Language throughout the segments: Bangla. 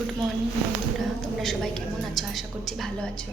গুড মর্নিং বন্ধুরা। তোমরা সবাই কেমন আছো? আশা করছি ভালো আছো।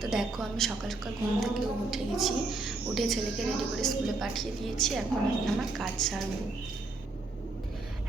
তো দেখো, আমি সকাল সকাল ঘুম থেকে উঠে গেছি। উঠে ছেলেকে রেডি করে স্কুলে পাঠিয়ে দিয়েছি। এখন আমি আমার কাজ সারবো।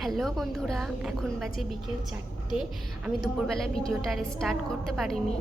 হ্যালো বন্ধুরা। এখন বাজে বিকেল চারটে। আমি দুপুরবেলায় ভিডিওটা আর স্টার্ট করতে পারিনি।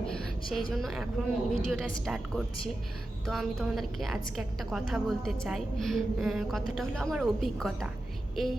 সেই জন্য এখন ভিডিওটা স্টার্ট করছি। তো আমি তোমাদেরকে আজকে একটা কথা বলতে চাই। কথাটা হলো আমার অভিজ্ঞতা। এই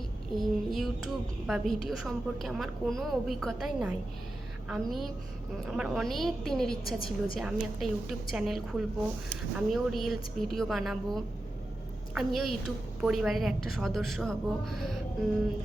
ইউটিউব বা ভিডিও সম্পর্কে আমার কোনো অভিজ্ঞতাই নাই। আমি, আমার অনেক দিনের ইচ্ছা ছিল যে আমি একটা ইউটিউব চ্যানেল খুলবো, আমিও রিলস ভিডিও বানাবো, আমিও ইউটিউব পরিবারের একটা সদস্য হব।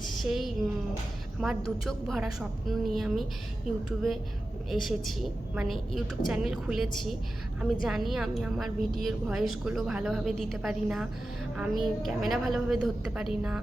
সেই আমার দু চোখ ভরা স্বপ্ন নিয়ে আমি ইউটিউবে এসেছি মানে ইউটিউব চ্যানেল খুলেছি। আমি জানি আমি আমার ভিডিওর ভয়েসগুলো ভালোভাবে দিতে পারি না, আমি ক্যামেরা ভালোভাবে ধরতে পারি না।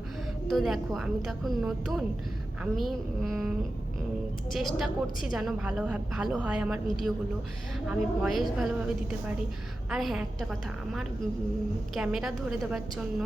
তো দেখো, আমি তো এখন নতুন আমি চেষ্টা করছি যেন ভালো ভালো হয় আমার ভিডিওগুলো। আমি ভয়েস ভালোভাবে দিতে পারি। আর হ্যাঁ একটা কথা, আমার ক্যামেরা ধরে দেওয়ার জন্য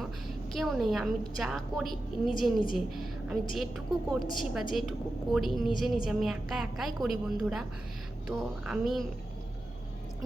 কেউ নেই। আমি যা করি নিজে নিজে। আমি যেটুকু করছি বা যেটুকু করি নিজে নিজে। আমি একা, একাই করি বন্ধুরা। তো আমি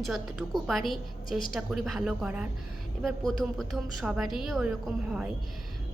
যতটুকু পারি চেষ্টা করি ভালো করার। এবার প্রথম প্রথম সবারই ওরকম হয়।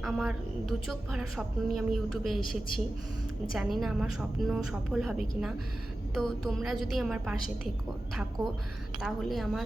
আমার দু চোখ ভরা স্বপ্ন নিয়ে আমি ইউটিউবে এসেছি। জানি না আমার স্বপ্ন সফল হবে কি না তো তোমরা যদি আমার পাশে থেকো, থাকো, তাহলে আমার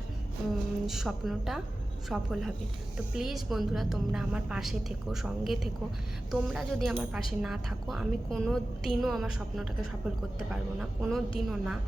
স্বপ্নটা সফল হবে। তো প্লিজ বন্ধুরা, তোমরা আমার পাশে থেকো, সঙ্গে থেকো। তোমরা যদি আমার পাশে না থাকো, আমি কোনো দিনও আমার স্বপ্নটাকে সফল করতে পারব না। কোনো দিনও না।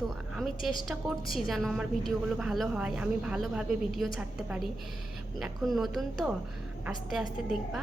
তো আমি চেষ্টা করছি যেন আমার ভিডিওগুলো ভালো হয়, আমি ভালোভাবে ভিডিও ছাড়তে পারি। এখন নতুন তো, আস্তে আস্তে দেখবা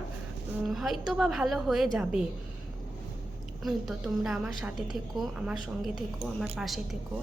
হয়তো বা ভালো হয়ে যাবে। তো তোমরা আমার সাথে থেকো, আমার সঙ্গে থেকো, আমার পাশে থেকো।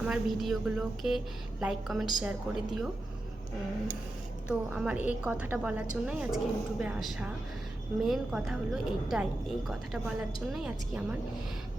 আমার ভিডিওগুলোকে লাইক কমেন্ট শেয়ার করে দিও। তো আমার এই কথাটা বলার জন্যই আজকে ইউটিউবে আসা। মেন কথা হলো এইটাই, এই কথাটা বলার জন্যই আজকে আমার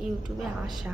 ইউটিউবে আসা।